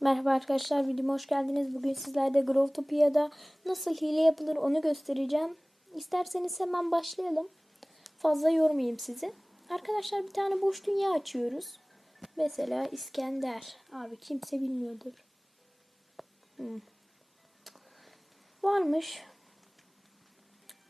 Merhaba arkadaşlar videoma hoş geldiniz. Bugün sizlerle Growtopia'da nasıl hile yapılır onu göstereceğim. İsterseniz hemen başlayalım. Fazla yormayayım sizi. Arkadaşlar bir tane boş dünya açıyoruz. Mesela İskender. Abi kimse bilmiyordur. Hmm. Varmış.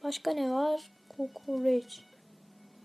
Başka ne var? Kokoreç.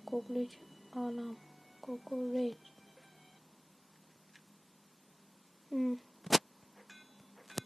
Kokoreç. Anam. Kokoreç. Hmm.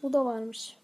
Bu da varmış.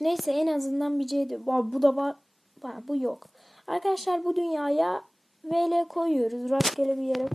Neyse en azından bir C'di. Bu da. Var, bu yok. Arkadaşlar bu dünyaya VL koyuyoruz. Rastgele bir yere.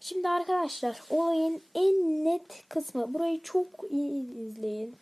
Şimdi arkadaşlar olayın en net kısmı. Burayı çok iyi izleyin.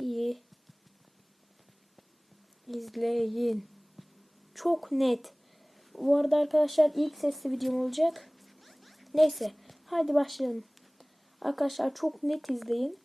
İyi. İzleyin. Çok net. Bu arada arkadaşlar ilk sesli videom olacak. Neyse. Hadi başlayalım. Arkadaşlar çok net izleyin.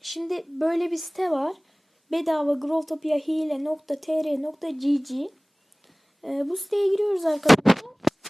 Şimdi böyle bir site var. Bedava growtopia.hile.tr.gg ee, Bu siteye giriyoruz arkadaşlar.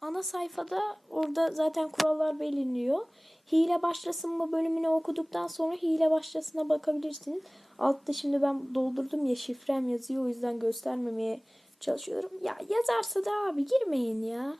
Ana sayfada orada zaten kurallar belirliyor. Hile başlasın mı bölümünü okuduktan sonra hile başlasına bakabilirsiniz. Altta şimdi ben doldurdum ya şifrem yazıyor o yüzden göstermemeye çalışıyorum. Ya yazarsa da abi girmeyin ya.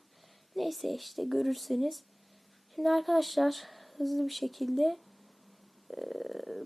Neyse işte görürseniz. Şimdi arkadaşlar hızlı bir şekilde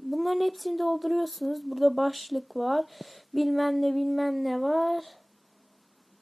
bunların hepsini dolduruyorsunuz. Burada başlık var. Bilmem ne bilmem ne var.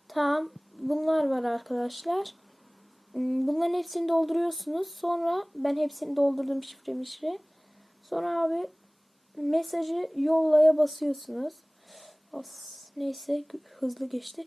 Tamam. Bunlar var arkadaşlar. Hmm, Bunların hepsini dolduruyorsunuz. Sonra ben hepsini doldurdum şifre mişre. Sonra abi mesajı yollaya basıyorsunuz. As, neyse hızlı geçti.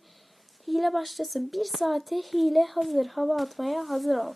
Hile başlasın. Bir saate hile hazır. Hava atmaya hazır ol.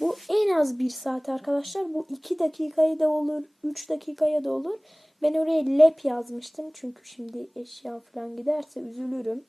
Bu en az bir saat arkadaşlar. Bu iki dakikaya da olur. Üç dakikaya da olur. Ben oraya lep yazmıştım. Çünkü şimdi eşya falan giderse üzülürüm.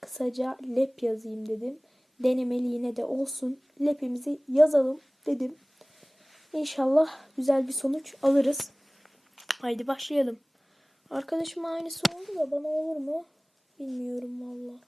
Kısaca lep yazayım dedim. Denemeli yine de olsun. Lepimizi yazalım dedim. İnşallah güzel bir sonuç alırız. Haydi başlayalım. Arkadaşım aynısı oldu da bana olur mu? Bilmiyorum valla.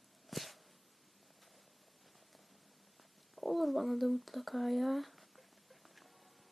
Olur bana da mutlaka ya.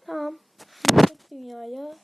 Tamam. Gittik dünyaya.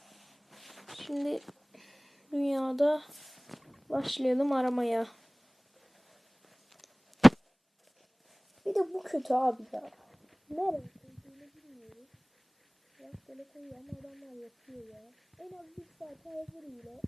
Şimdi dünyada başlayalım aramaya. Bir de bu kötü abi ya. Nereye koyduğunu bilmiyoruz. Rastgele koyuyor ama adamlar yapıyor ya. En az bir saate hazır ile.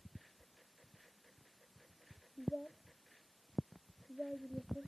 Güzel. Güzel bir yapım.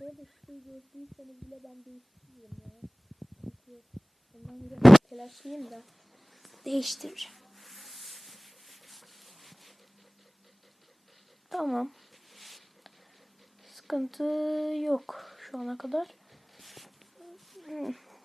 Arada şifreyi gördüyseniz bile ben değiştiririm ya. Çünkü ondan biraz telaşlıyım da. Değiştireceğim. Tamam. Sıkıntı yok şu ana kadar.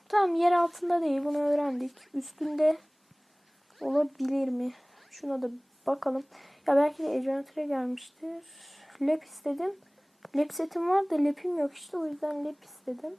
Tamam yer altında değil bunu öğrendik. Üstünde olabilir mi? Şuna da bakalım. Ya belki de Ecranatör'e gelmiştir. Lep istedim. Lep setim var da lepim yok işte o yüzden lep istedim.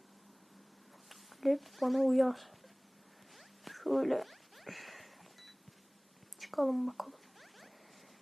Lep bana uyar. Şöyle çıkalım bakalım.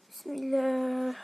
Bismillah.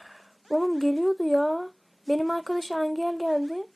Oğlum geliyordu ya. Benim arkadaş Angel geldi.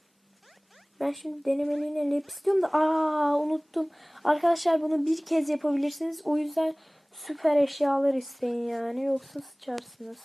Ben şimdi denemeliğine lep istiyorum da aa unuttum. Arkadaşlar bunu bir kez yapabilirsiniz. O yüzden süper eşyalar isteyin yani. Yoksa sıçarsınız.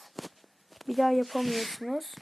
Bir daha yapamıyorsunuz.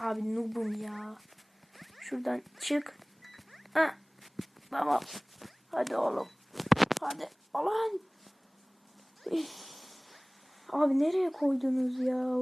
Abi noobum ya. Şuradan çık. Ha. Tamam. Hadi oğlum. Hadi. Alan. Abi nereye koydunuz ya?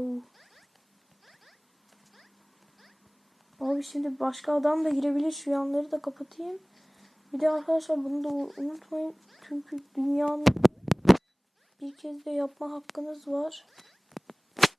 Abi şimdi başka adam da girebilir. Şu yanları da kapatayım. Bir de arkadaşlar bunu da unutmayın. Çünkü dünyanın bir kez de yapma hakkınız var.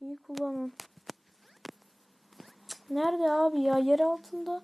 İyi kullanın. Nerede abi ya? Yer altında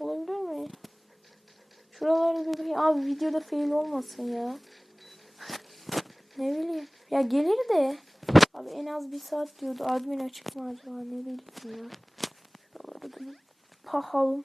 olabilir mi? Şuraları bir bakayım. Abi videoda fail olmasın ya. Ne bileyim. Ya gelir de. Abi en az bir saat diyordu. Admin açık mı acaba? Ne bileyim ya. Şuraları da bakalım.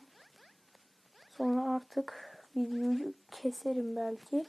Sonra artık videoyu keserim belki.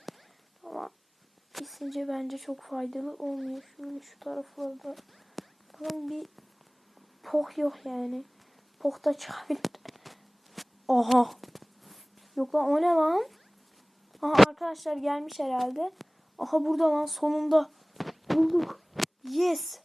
Ama kesince bence çok faydalı olmuyor. Şöyle şu taraflarda falan bir poh yok yani. Pohta çıkabilir. Aha. Yok lan o ne lan? Aha arkadaşlar gelmiş herhalde. Aha burada lan sonunda. Bulduk. Yes.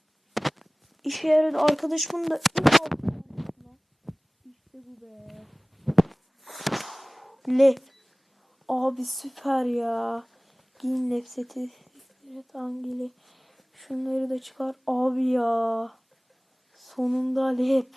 İşe yaradı. Arkadaşımın da altına düştü lan. İşte bu be. Lep. Abi süper ya. Giyin lep seti. Evet hangili. Şunları da çıkar. Abi ya. Sonunda lep.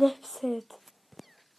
Lep set.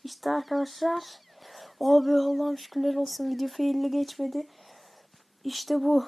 İşte arkadaşlar. Abi Allah'ım şükürler olsun video failli geçmedi. İşte bu.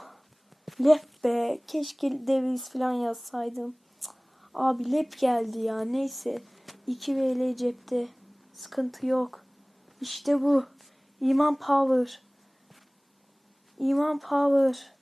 Lep be. Keşke Devils falan yazsaydım. Abi lep geldi ya. Neyse. 2 VL cepte. Sıkıntı yok. İşte bu. İman Power. İman Power.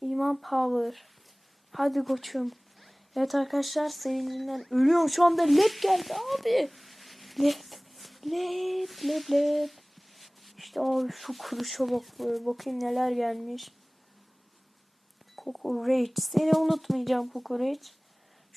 İman Power. Hadi koçum. Evet arkadaşlar sevincinden ölüyorum. Şu anda lep geldi abi. Lep. Lep. Lep. Lep. İşte abi şu kuruşa bak. Bakayım neler gelmiş. Kokoreç. Seni unutmayacağım Kokoreç.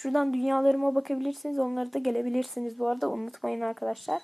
Şuradan dünyalarıma bakabilirsiniz. Onlara da gelebilirsiniz bu arada. Unutmayın arkadaşlar.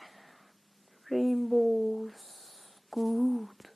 Rainbows. Good.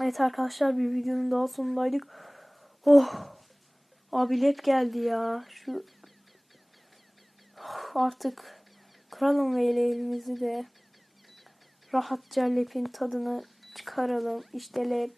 Evet arkadaşlar bir videonun daha sonundaydık. Oh. Abi lep geldi ya. Şu Oh, artık kıralım ve elimizi de rahatça lepin tadını çıkaralım. İşte lep.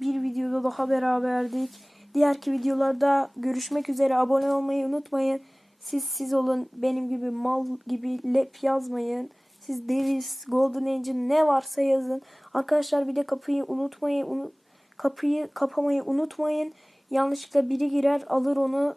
Bir videoda daha beraberdik. Diğerki videolarda görüşmek üzere. Abone olmayı unutmayın. Siz siz olun. Benim gibi mal gibi lep yazmayın. Siz Davis, Golden Angel ne varsa yazın. Arkadaşlar bir de kapıyı unutmayın. Unu- kapıyı kapamayı unutmayın. Yanlışlıkla biri girer alır onu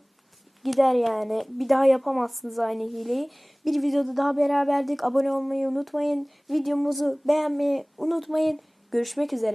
gider yani. Bir daha yapamazsınız aynı hileyi. Bir videoda daha beraberdik. Abone olmayı unutmayın. Videomuzu beğenmeyi unutmayın. Görüşmek üzere.